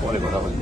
পরে কথা বলব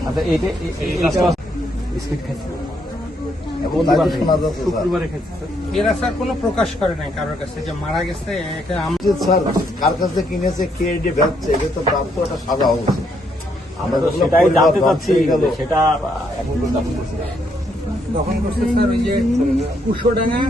আচ্ছা এইটা এই- এই- বিস্কিট খাইছে এবং তাই তো শোনা যাচ্ছে স্যার। শুক্রবারে খাইছে স্যার এরা স্যার কোনো প্রকাশ করে নাই কারোর কাছে যে মারা গেছে একে আম- যে স্যার কার কাছে কিনেছে কে এটি বেচছে এটা তো প্রাপ্ত একটা সাজা উচিত আমরা তো সেটাই জানতে চাচ্ছি সেটা এখন পর্যন্ত আপনি করছেন দখল করছে স্যার ওই যে কুশোডাঙ্গা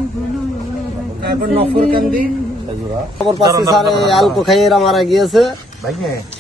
তারপর নফরকান্দি। খবর পাচ্ছি স্যার এই অল্প খাইয়ে এরা মারা গিয়েছে।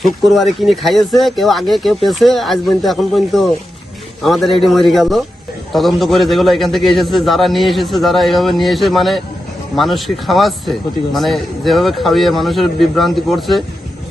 শুক্রবারে কিনে খাইয়েছে কেউ আগে কেউ পেছে আজ পর্যন্ত এখন পর্যন্ত আমাদের এটি মরে গেল। তদন্ত করে যেগুলো এখান থেকে এসেছে যারা নিয়ে এসেছে যারা এইভাবে নিয়ে এসে মানে মানুষকে খাওয়াচ্ছে মানে যেভাবে খাওয়িয়ে মানুষের বিভ্রান্তি করছে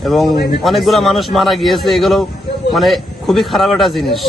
এবং অনেকগুলো মানুষ মারা গিয়েছে এগুলো মানে খুবই খারাপ একটা জিনিস।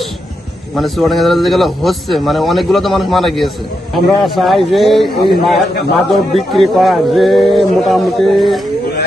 মানে চুয়াডাঙ্গা যেগুলো হচ্ছে মানে অনেকগুলো তো মানুষ মারা গিয়েছে। আমরা চাই যে ওই মাদক বিক্রি করা যে মোটামুটি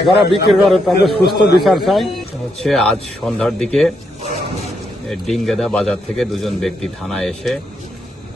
যারা বিক্রি করে তাদের সুস্থ বিচার চাই। হচ্ছে আজ সন্ধ্যার দিকে ডিঙ্গেদা বাজার থেকে দুজন ব্যক্তি থানায় এসে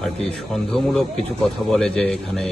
আর কি সন্দেহমূলক কিছু কথা বলে যে এখানে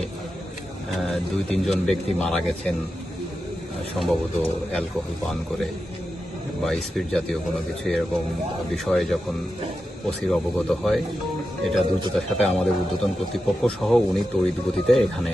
দুই, তিনজন ব্যক্তি মারা গেছেন সম্ভবত অ্যালকোহল পান করে বা স্পিড জাতীয় কোনো কিছু। এরকম বিষয়ে যখন ওসির অবগত হয়, এটা দ্রুততার সাথে আমাদের ঊর্ধ্বতন কর্তৃপক্ষ সহ উনি তড়িৎ গতিতে এখানে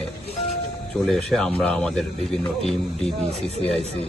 চলে এসে আমরা আমাদের বিভিন্ন টিম, ডিবি, সিসিআইসি,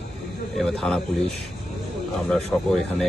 এবং থানা পুলিশ, আমরা সকল এখানে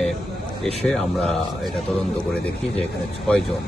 এসে আমরা এটা তদন্ত করে দেখি যে এখানে ছয়জন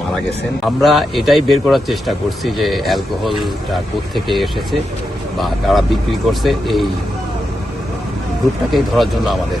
মারা গেছেন। আমরা এটাই বের করার চেষ্টা করছি যে অ্যালকোহলটা থেকে এসেছে বা কারা বিক্রি করছে, এই গ্রুপটাকেই ধরার জন্য আমাদের